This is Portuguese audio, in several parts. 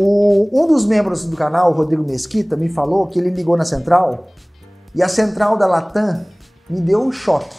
O, um dos membros do canal, Rodrigo Mesquita, me falou que ele ligou na central e a central da Latam me deu um choque.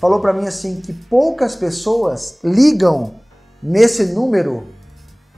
Falou para mim assim que poucas pessoas ligam nesse número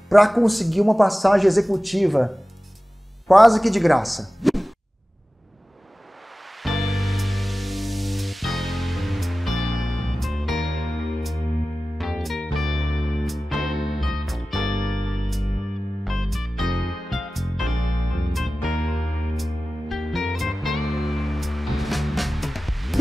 para conseguir uma passagem executiva quase que de graça.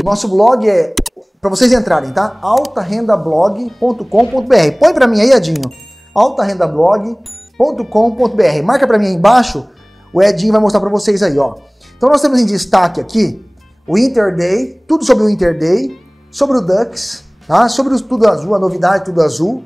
Nosso blog é para vocês entrarem, tá? altarendablog.com.br. Põe para mim aí, Edinho. altarendablog.com.br. Marca para mim aí embaixo. O Edinho vai mostrar para vocês aí, ó. Então nós temos em destaque aqui o Interday, tudo sobre o Interday, sobre o Dux, tá? Sobre o Tudo Azul, a novidade Tudo Azul.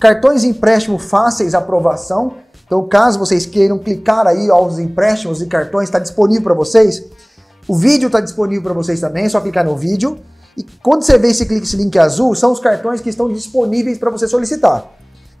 Cartões empréstimo fáceis aprovação. Então, caso vocês queiram clicar aí aos empréstimos e cartões, está disponível para vocês. O vídeo está disponível para vocês também, é só clicar no vídeo. E quando você vê esse clique, esse link azul, são os cartões que estão disponíveis para você solicitar.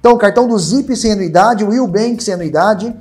Então, cartão do Zip sem anuidade, Will Bank sem anuidade,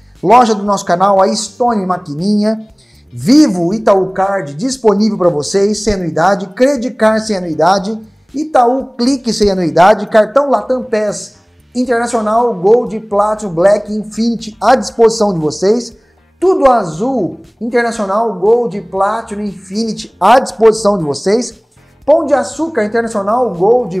loja do nosso canal, a Stone Maquininha, Vivo Itaú Card disponível para vocês sem anuidade, Credit Card sem anuidade, Itaú Clique sem anuidade, cartão Latam Pass Internacional, Gold, Platinum, Black, Infinity à disposição de vocês. Tudo azul, Internacional, Gold, Platinum, Infinity à disposição de vocês. Pão de Açúcar Internacional, Gold,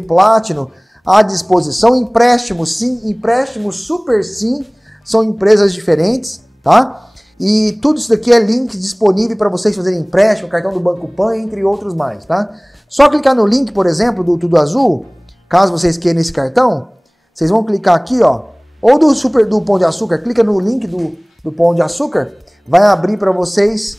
Platinum à disposição. Empréstimo Sim, empréstimo Super Sim, são empresas diferentes, tá? E tudo isso daqui é link disponível para vocês fazerem empréstimo, cartão do Banco Pan, entre outros mais, tá? Só clicar no link, por exemplo, do Tudo Azul, caso vocês queiram esse cartão, vocês vão clicar aqui, ó, ou do Super do Pão de Açúcar, clica no link do do Pão de Açúcar, vai abrir para vocês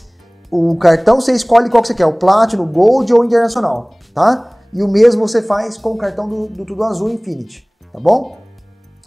o cartão, você escolhe qual que você quer, o Platinum, Gold ou Internacional, tá? E o mesmo você faz com o cartão do, do Tudo Azul Infinity, tá bom?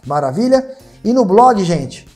Maravilha? E no blog, gente,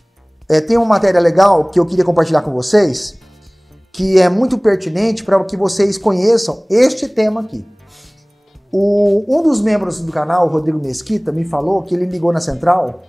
é, tem uma matéria legal que eu queria compartilhar com vocês, que é muito pertinente para que vocês conheçam este tema aqui. O, um dos membros do canal, Rodrigo Mesquita, me falou que ele ligou na central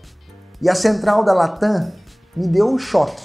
e a central da Latam me deu um choque.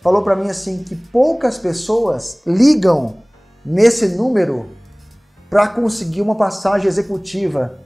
Falou para mim assim que poucas pessoas ligam nesse número para conseguir uma passagem executiva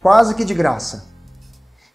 quase que de graça.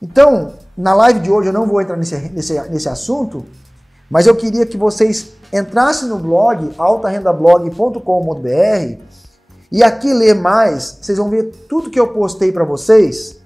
Então, na live de hoje eu não vou entrar nesse, nesse, nesse assunto, mas eu queria que vocês entrassem no blog altarendablog.com.br e aqui ler mais, vocês vão ver tudo que eu postei para vocês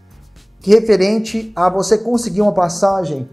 que referente a você conseguir uma passagem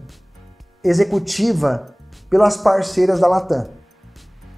executiva pelas parceiras da Latam.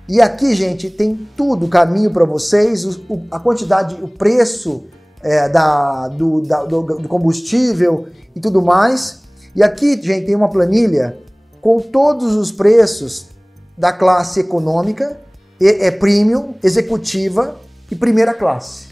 E aqui, gente, tem tudo, caminho para vocês, o, a quantidade, o preço é, da, do, da, do, do, combustível e tudo mais. E aqui, gente, tem uma planilha com todos os preços da classe econômica, é, é premium, executiva e primeira classe.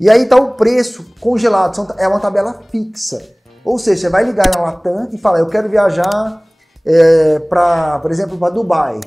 E aí está o preço congelado, é uma tabela fixa. Ou seja, você vai ligar na Latam e falar, eu quero viajar é, para, por exemplo, para Dubai,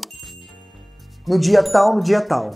no dia tal, no dia tal.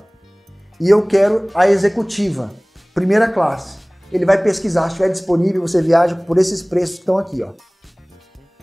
E eu quero a executiva, primeira classe. Ele vai pesquisar, se estiver disponível, você viaja por esses preços que estão aqui, ó.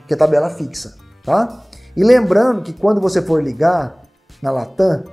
Que é tabela fixa, tá? E lembrando que quando você for ligar na Latam,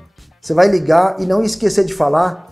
você vai ligar e não esquecer de falar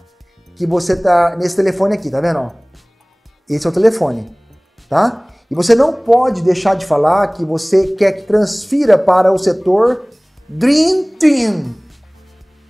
que você tá nesse telefone aqui, tá vendo? Ó? Esse é o telefone, tá? E você não pode deixar de falar que você quer que transfira para o setor Dream Team.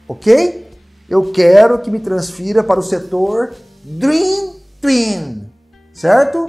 Ok? Eu quero que me transfira para o setor Dream Team. Certo?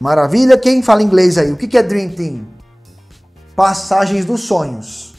Maravilha. Quem fala inglês aí? O que é Dream Team? Passagens dos sonhos.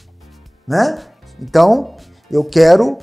Né? Então, eu quero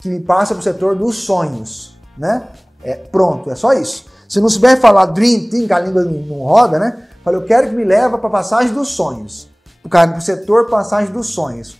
que me passe para o setor dos sonhos. Né? É, pronto, é só isso. Se não souber falar dream team, que a língua não roda, né? Falei, eu quero que me leve para a passagem dos sonhos. Para o setor passagem dos sonhos.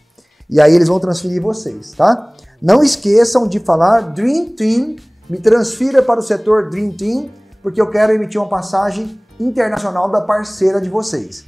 E aí eles vão transferir vocês, tá? Não esqueçam de falar Dream Team, me transfira para o setor Dream Team, porque eu quero emitir uma passagem internacional da parceira de vocês.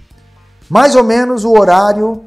Mais ou menos o horário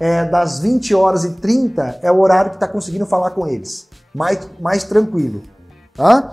é, das 20 horas e 30 é o horário que está conseguindo falar com eles. Mais, mais tranquilo, tá?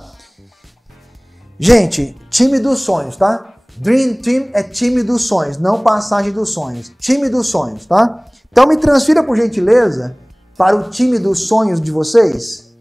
Gente, time dos sonhos, tá? Dream Team é time dos sonhos, não passagem dos sonhos. Time dos sonhos, tá? Então me transfira por gentileza para o time dos sonhos de vocês.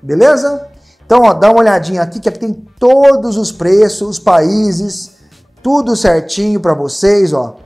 Beleza? Então, ó, dá uma olhadinha aqui que aqui tem todos os preços, os países, tudo certinho para vocês, ó.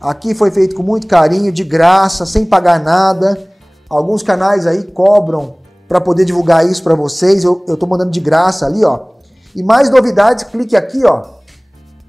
Aqui foi feito com muito carinho, de graça, sem pagar nada. Alguns canais aí cobram para poder divulgar isso para vocês. Eu, eu tô mandando de graça ali, ó. E mais novidades, clique aqui, ó.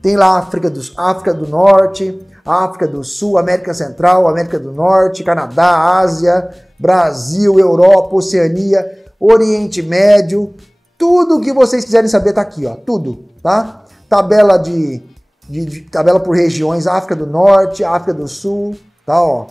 Tem lá África do, África do Norte, África do Sul, América Central, América do Norte, Canadá, Ásia, Brasil, Europa, Oceania, Oriente Médio. Tudo que vocês quiserem saber tá aqui, ó. Tudo, tá? Tabela de, de, de tabela por regiões, África do Norte, África do Sul, tá, ó.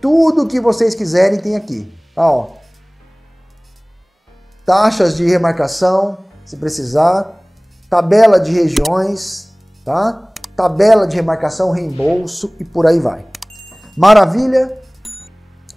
Tudo que vocês quiserem tem aqui, tá, ó. Taxas de remarcação, se precisar, tabela de regiões, tá? Tabela de remarcação, reembolso e por aí vai. Maravilha?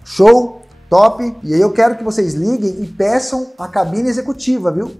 Show? Top? E aí eu quero que vocês liguem e peçam a cabine executiva, viu?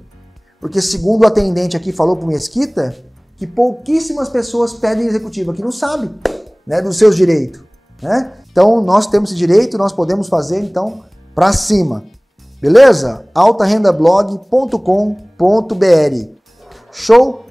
Porque segundo o atendente aqui falou pro Mesquita, que pouquíssimas pessoas pedem executiva, que não sabe, né, dos seus direitos, né? Então nós temos esse direito, nós podemos fazer então para cima. Beleza? altarendablog.com.br. Show?